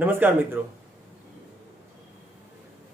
નમસ્કાર મિત્રો.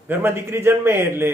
ઘરમાં દીકરી જન્મે એટલે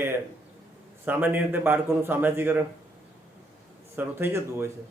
સામાન્ય રીતે બાળકોનું સામાજિકરણ શરૂ થઈ જતું હોય છે.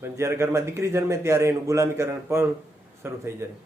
પણ જ્યારે ઘરમાં દીકરી જન્મે ત્યારે એનું ગુલામીકરણ પણ શરૂ થઈ જાય.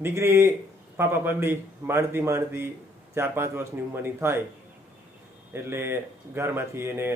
દીકરી પાપા પગડી માંડતી માંડતી ચાર પાંચ વર્ષની ઉંમરની થાય એટલે ઘરમાંથી એને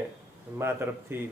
મા તરફથી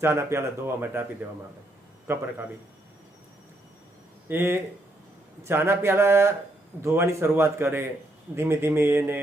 ચાના પ્યાલા ધોવા માટે આપી દેવામાં આવે. કપર કાપી. એ ચાના પ્યાલા ધોવાની શરૂઆત કરે, ધીમે ધીમે એને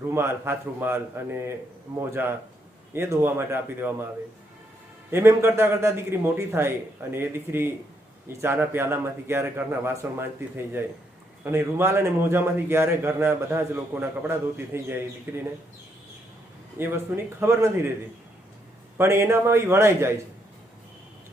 રૂમાલ, હાથ રૂમાલ અને મોજા એ ધોવા માટે આપી દેવામાં આવે. એમ એમ કરતાં કરતાં દીકરી મોટી થાય અને એ દીકરી એ ચાના પ્યાલામાંથી ક્યારે ઘરના વાસણ માંજતી થઈ જાય અને રૂમાલ અને મોજામાંથી ક્યારે ઘરના બધા જ લોકોના કપડાં ધોતી થઈ જાય એ દીકરીને, એ વસ્તુની ખબર નથી રહેતી. પણ એનામાં એ વણાઈ જાય છે.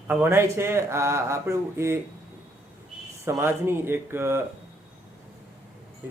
આ વણાય છે, આ આપણું એ સમાજની એક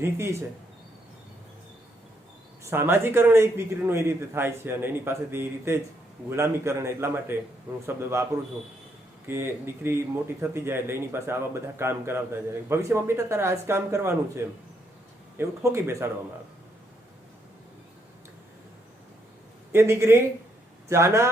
રીતિ છે. સામાજિકરણ એક દીકરીનું એ રીતે થાય છે અને એની પાસેથી એ રીતે જ ગુલામીકરણ એટલા માટે હું શબ્દ વાપરું છું કે દીકરી મોટી થતી જાય એટલે એની પાસે આવા બધા કામ કરાવતા જાય. ભવિષ્યમાં બેટા તારે આ જ કામ કરવાનું છે એવું ઠોકી બેસાડવામાં આવે. એ દીકરી ચાના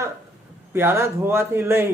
પ્યાલા ધોવાથી લઈ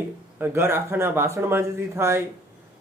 ઘર આખાના વાસણ માંજતી થાય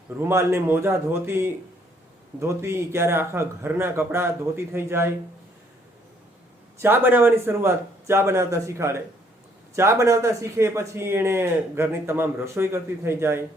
રૂમાલને મોજા ધોતી ધોતી ક્યારે આખા ઘરના કપડાં ધોતી થઈ જાય. ચા બનાવવાની શરૂઆત, ચા બનાવતા શીખાડે. ચા બનાવતા શીખે પછી એણે ઘરની તમામ રસોઈ કરતી થઈ જાય.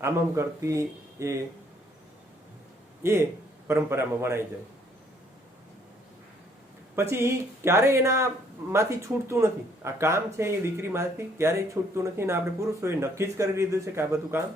આમ આમ કરતી એ એ પરંપરામાં વણાઈ જાય. પછી એ ક્યારેય એના માંથી છૂટતું નથી. આ કામ છે એ દીકરીમાંથી ક્યારેય છૂટતું નથી અને આપણે પુરુષોએ નક્કી જ કરી લીધું છે કે આ બધું કામ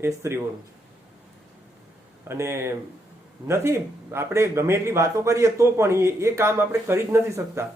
એ સ્ત્રીઓનું અને નથી, આપણે ગમે એટલી વાતો કરીએ તો પણ એ કામ આપણે કરી જ નથી શકતા.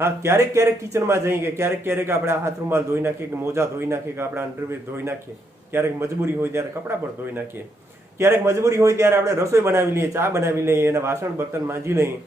હા, ક્યારેક ક્યારેક કિચનમાં જઈએ ક્યારેક ક્યારેક આપણે હાથ રૂમાલ ધોઈ નાખીએ કે મોજા ધોઈ નાખીએ કે આપણા અંડરવેર ધોઈ નાખીએ. ક્યારેક મજબૂરી હોય ત્યારે કપડાં પણ ધોઈ નાખીએ. ક્યારેક મજબૂરી હોય ત્યારે આપણે રસોઈ બનાવી લઈએ, ચા બનાવી લઈએ, એના વાસણ બર્તન માંજી લઈએ.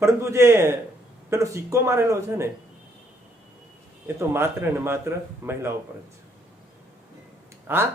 પરંતુ જે પેલો સિક્કો મારેલો છે ને, એ તો માત્ર ને માત્ર મહિલાઓ પર જ છે. આ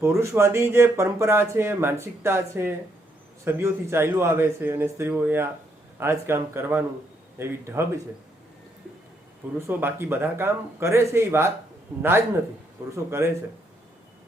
પુરુષવાદી જે પરંપરા છે, માનસિકતા છે, સદીઓથી ચાલ્યું આવે છે અને સ્ત્રીઓએ આ આ જ કામ કરવાનું એવી ઢબ છે. પુરુષો બાકી બધા કામ કરે છે એ વાત ના જ નથી. પુરુષો કરે છે.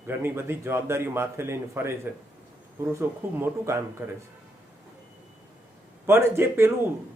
ઘરની બધી જવાબદારીઓ માથે લઈને ફરે છે. પુરુષો ખૂબ મોટું કામ કરે છે. પણ જે પેલું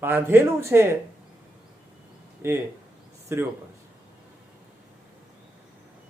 બાંધેલું છે એ સ્ત્રીઓ પર.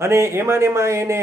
અને એમાં એમાં એને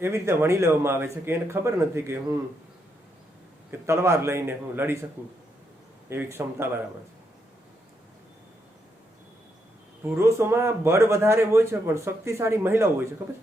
એવી રીતે વણી લેવામાં આવે છે કે એને ખબર નથી કે હું કે તલવાર લઈને હું લડી શકું એવી ક્ષમતા બરાબર છે. પુરુષોમાં બળ વધારે હોય છે, પણ શક્તિશાળી મહિલાઓ હોય છે, ખબર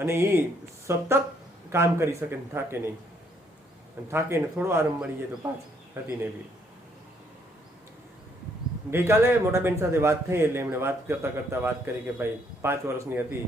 અને એ સતત કામ કરી શકે થાકે નહીં. અને થાકે ને થોડો આરામ મળી જાય તો પાછી હતી ને એવી ગઈકાલે મોટા બેન સાથે વાત થઈ એટલે એમણે વાત કરતા કરતા વાત કરી કે ભાઈ, પાંચ વર્ષની હતી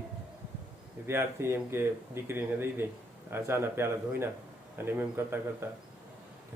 ત્યારથી એમ કે દીકરીને દઈ દે, આ ચાના પ્યાલા ધોઈ નાખ. અને એમ એમ કરતા કરતા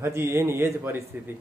હજી એની એ જ પરિસ્થિતિ,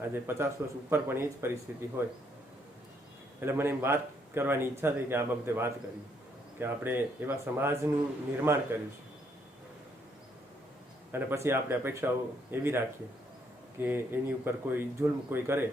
આજે પચાસ વર્ષ ઉપર પણ એ જ પરિસ્થિતિ હોય. એટલે મને એમ વાત કરવાની ઈચ્છા થઈ કે આ બાબતે વાત કરી, કે આપણે એવા સમાજનું નિર્માણ કર્યું છે. અને પછી આપણે અપેક્ષાઓ એવી રાખીએ કે એની ઉપર કોઈ જુલ્મ કોઈ કરે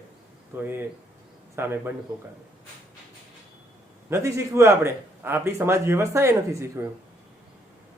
તો એ સામે બંધ પોકારે. નથી શીખવું આપણે. આપણી સમાજ વ્યવસ્થા એ નથી શીખવું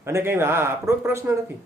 અને કંઈ આ આપણો પ્રશ્ન નથી.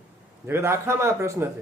જગત આખામાં આ પ્રશ્ન છે.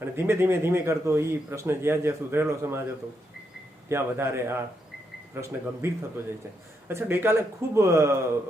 અને ધીમે ધીમે ધીમે કરતો એ પ્રશ્ન જ્યાં જ્યાં સુધરેલો સમાજ હતો, ત્યાં વધારે આ પ્રશ્ન ગંભીર થતો જાય છે. અચ્છા, ગઈકાલે ખૂબ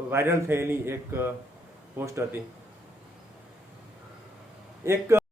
વાયરલ થયેલી એક પોસ્ટ હતી. એક